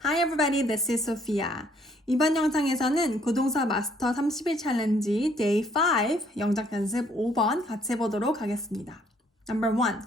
Hi everybody, this is Sophia. 이번 영상에서는 고동사 마스터 30일 챌린지 Day 5 영작 연습 5번 같이 해보도록 하겠습니다. Number 1.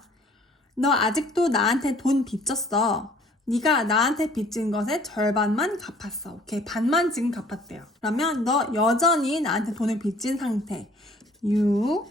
너 아직도 나한테 돈 빚졌어. 네가 나한테 빚진 것의 절반만 갚았어. 오케이, 반만 지금 갚았대요. 그러면 너 여전히 나한테 돈을 빚진 상태. You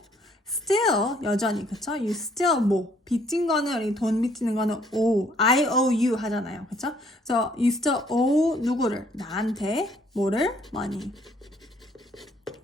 still 여전히 그쵸? You still 뭐 빚진 거는 돈 빚지는 거는 owe, I owe you 하잖아요, 그쵸? 그래서 you still owe 누구를 나한테 뭐를 money.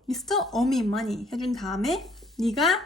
You still owe me money 해준 다음에 네가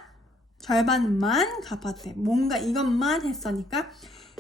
절반만 갚았대. 뭔가 이것만 했으니까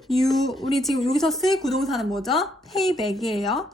you 우리 지금 여기서 쓸 구동사는 뭐죠? payback이에요.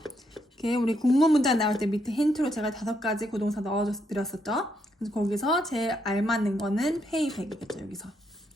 오케이, 우리 공문 문장 나올 때 밑에 힌트로 제가 다섯 가지 구동사 넣어드렸었죠. 거기서 제일 알맞는 거는 payback이겠죠, 여기서.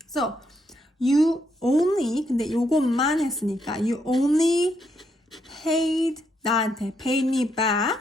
So, you only, 근데 요것만 했으니까, you only paid, 나한테, paid me back,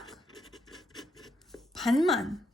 반만,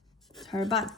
절반,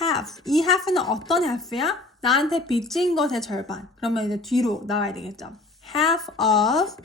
half. 이 half는 어떤 half야? 나한테 빚진 것의 절반. 그러면 이제 뒤로 나와야 되겠죠. half of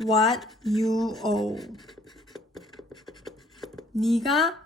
what you owe. 네가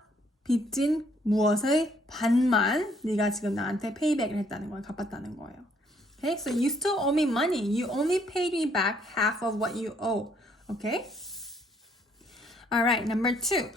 빚진 무엇의 반만 네가 지금 나한테 페이백을 했다는 거예요. 갚았다는 거예요. Okay, so you still owe me money. You only paid me back half of what you owe. Okay? Alright, number two.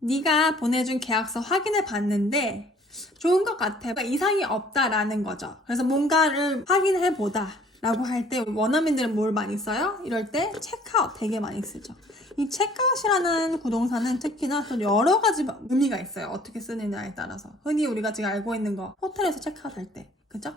네가 보내준 계약서 확인해 봤는데 좋은 것 같아. 그러니까 이상이 없다라는 거죠. 그래서 뭔가를 확인해 보다. 라고 할 때 원어민들은 뭘 많이 써요? 이럴 때 체크아웃 되게 많이 쓰죠. 이 체크아웃이라는 구동사는 특히나 또 여러 가지 의미가 있어요. 어떻게 쓰느냐에 따라서. 흔히 우리가 지금 알고 있는 거 호텔에서 체크아웃 할 때. 그죠?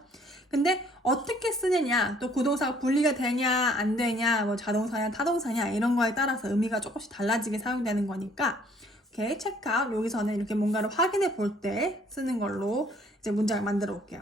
근데 어떻게 쓰느냐, 또 구동사가 분리가 되냐, 안 되냐, 뭐 자동사냐, 타동사냐 이런 거에 따라서 의미가 조금씩 달라지게 사용되는 거니까 오케이, 체크아웃 여기서는 이렇게 뭔가를 확인해 볼 때 쓰는 걸로 이제 문장을 만들어 볼게요.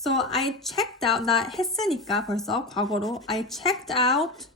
So I checked out 나 했으니까 벌써 과거로. I checked out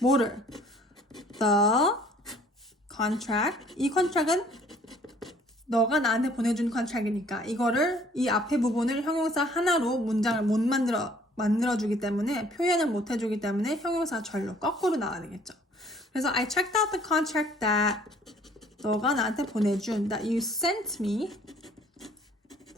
뭐를 the contract. 이 컨트랙은 너가 나한테 보내준 컨트랙이니까 이거를 이 앞에 부분을 형용사 하나로 문장을 못 만들어 만들어주기 때문에 표현을 못 해주기 때문에 형용사 절로 거꾸로 나와야 되겠죠. 그래서 I checked out the contract that 너가 나한테 보내준 that you sent me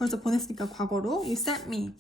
벌써 보냈으니까 과거로. You sent me.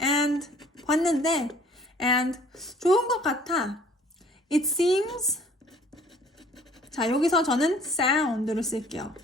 And 봤는데 and 좋은 것 같아. It seems 자 여기서 저는 sound를 쓸게요.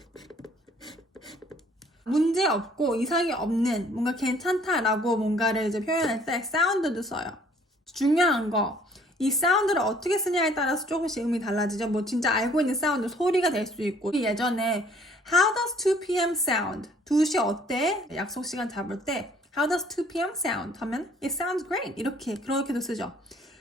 문제 없고 이상이 없는 뭔가 괜찮다라고 뭔가를 이제 표현할 때 sound도 써요. 중요한 거 이 사운드를 어떻게 쓰냐에 따라서 조금씩 의미 달라지죠. 뭐 진짜 알고 있는 사운드 소리가 될 수 있고 예전에 How does 2 p.m. sound? 2시 어때? 약속 시간 잡을 때 How does 2 p.m. sound? 하면 It sounds great. 이렇게 그렇게도 쓰죠.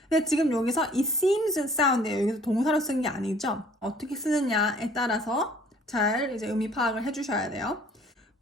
근데 지금 여기서 It seems sound예요. 여기서 동사로 쓴게 아니죠. 어떻게 쓰느냐에 따라서 잘 이제 의미 파악을 해주셔야 돼요.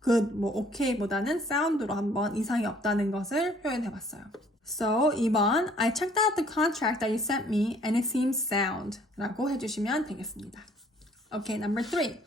good, 뭐 okay보다는 sound로 한번 이상이 없다는 것을 표현해봤어요. So 2번 I checked out the contract that you sent me and it seems sound 라고 해주시면 되겠습니다. Okay, number 3.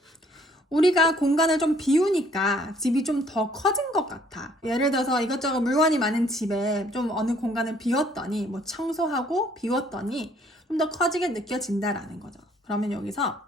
우리가 공간을 좀 비우니까 집이 좀 더 커진 것 같아. 예를 들어서 이것저것 물건이 많은 집에 좀 어느 공간을 비웠더니 뭐 청소하고 비웠더니 좀 더 커지게 느껴진다라는 거죠. 그러면 여기서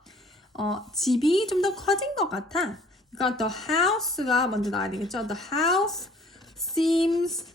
어, 집이 좀 더 커진 것 같아. 그러니까 the house가 먼저 나와야 되겠죠. The house seems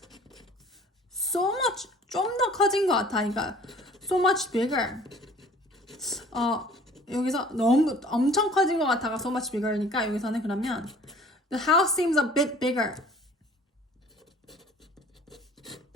so much 좀 더 커진 것 같아. 그러니까 so much bigger. 어 여기서 너무 엄청 커진 것 같아가 so much bigger니까 여기서는 그러면 the house seems a bit bigger.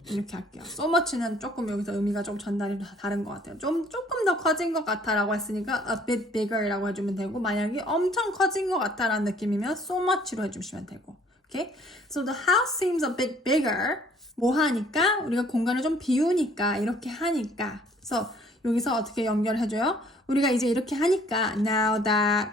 이렇게 할게요. so much는 조금 여기서 의미가 좀 전달이 다른 것 같아요. 좀 조금 더 커진 것 같아라고 했으니까 a bit bigger라고 해주면 되고 만약에 엄청 커진 것 같아라는 느낌이면 so much로 해주시면 되고. Okay? So the house seems a bit bigger. 뭐 하니까 우리가 공간을 좀 비우니까 이렇게 하니까. 그래서 여기서 어떻게 연결해줘요? 우리가 이제 이렇게 하니까 now that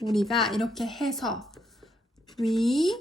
우리가 이렇게 해서 we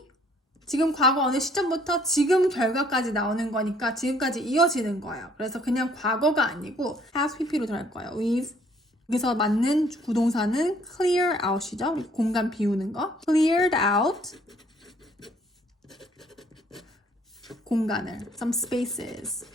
지금 과거 어느 시점부터 지금 결과까지 나오는 거니까 지금까지 이어지는 거예요. 그래서 그냥 과거가 아니고 have pp로 들어갈 거예요. we've 여기서 맞는 구동사는 clear out이죠. 공간 비우는 거. cleared out 공간을 some spaces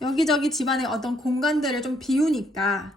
여기저기 집안에 어떤 공간들을 좀 비우니까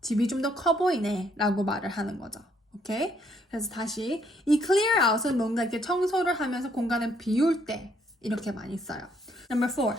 집이 좀 더 커 보이네 라고 말을 하는 거죠. 오케이? 그래서 다시 이 clear out은 뭔가 이렇게 청소를 하면서 공간을 비울 때 이렇게 많이 써요. Number four.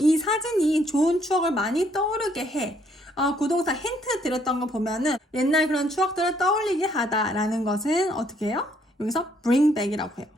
이 사진이 좋은 추억을 많이 떠오르게 해. 어, 구동사 힌트 드렸던 거 보면은 옛날 그런 추억들을 떠올리게 하다라는 것은 어떻게 해요? 여기서 bring back이라고 해요.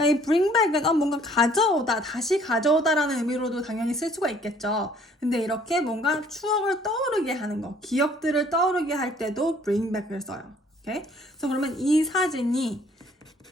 그러니까 이 bring back은 어, 뭔가 가져오다, 다시 가져오다라는 의미로도 당연히 쓸 수가 있겠죠. 근데 이렇게 뭔가 추억을 떠오르게 하는 거, 기억들을 떠오르게 할 때도 bring back을 써요. 오케이? 그래서 그러면 이 사진이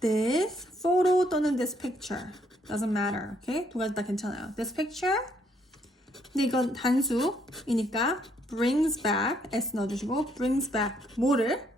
this photo 또는 this picture doesn't matter. 오케이? 두 가지 다 괜찮아요. this picture 근데 이건 단수이니까 brings back s 넣어주시고 brings back 뭐를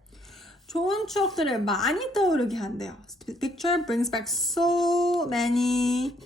좋은 추억들을 많이 떠오르게 한대요. Picture brings back so many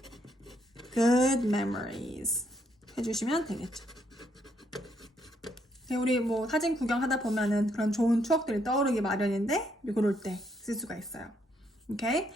good memories. 해주시면 되겠죠. 네, 우리 뭐 사진 구경하다 보면은 그런 좋은 추억들이 떠오르기 마련인데 그럴 때 쓸 수가 있어요. 오케이?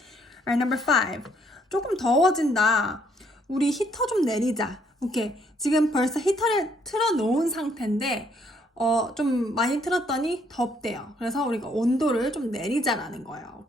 Alright, number five. 조금 더워진다. 우리 히터 좀 내리자. 오케이. 지금 벌써 히터를 틀어놓은 상태인데 어, 좀 많이 틀었더니 덥대요. 그래서 우리가 온도를 좀 내리자라는 거예요.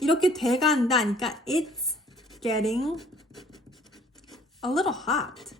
이렇게 돼간다니까 it's getting a little hot.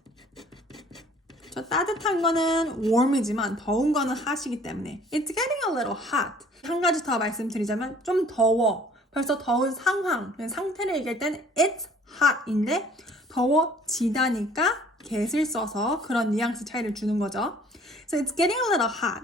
저 따뜻한 거는 warm이지만 더운 거는 hot이기 때문에 it's getting a little hot. 한 가지 더 말씀드리자면 좀 더워. 벌써 더운 상황, 상태를 얘기할 때는 it's hot인데 더워지다니까 get을 써서 그런 뉘앙스 차이를 주는 거죠. So it's getting a little hot.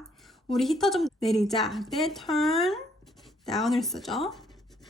우리 히터 좀 내리자 할 때 turn down을 쓰죠.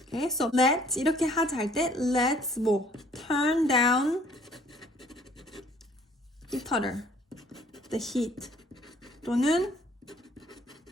Okay, so let's 이렇게 하자 할 때 let's 뭐 turn down 히터를 the heat 또는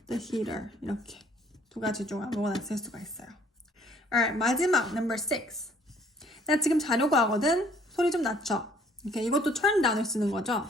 the heater 이렇게 두 가지 중 아무거나 쓸 수가 있어요. Alright, 마지막 number six. 나 지금 자려고 하거든. 소리 좀 낮춰. 이렇게 이것도 turn down을 쓰는 거죠.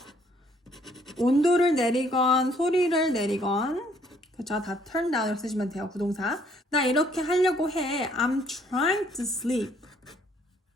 온도를 내리건 소리를 내리건. 그쵸? 다 turn down을 쓰시면 돼요 부동사. 나 이렇게 하려고 해. I'm trying to sleep.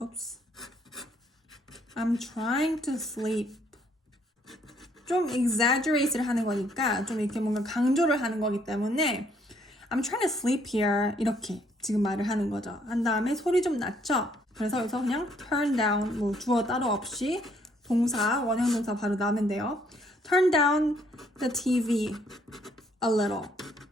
Oops. I'm trying to sleep. 좀 exaggerate를 하는 거니까 좀 이렇게 뭔가 강조를 하는 거기 때문에 I'm trying to sleep here. 이렇게 지금 말을 하는 거죠. 한 다음에 소리 좀 낮춰 그래서 여기서 그냥 turn down 뭐 주어 따로 없이 동사 원형 동사 바로 돼요 turn down the TV a little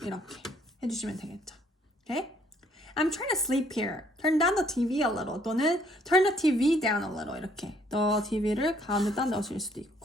이렇게 해주시면 되겠죠. Okay? I'm trying to sleep here. Turn down the TV a little 또는 turn the TV down a little 이렇게 the TV를 가운데다 넣으실 수도 있고.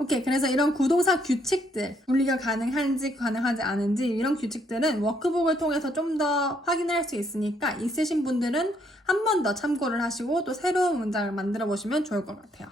오케이, 그래서 이런 구동사 규칙들, 분리가 가능한지 가능하지 않은지 이런 규칙들은 워크북을 통해서 좀 더 확인할 수 있으니까 있으신 분들은 한 번 더 참고를 하시고 또 새로운 문장을 만들어 보시면 좋을 것 같아요.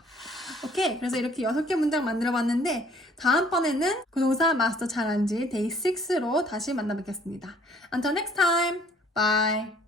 오케이, 그래서 이렇게 여섯 개 문장 만들어 봤는데 다음번에는 구동사 마스터 잘한지 데이 6로 다시 만나 뵙겠습니다. Until next time, bye!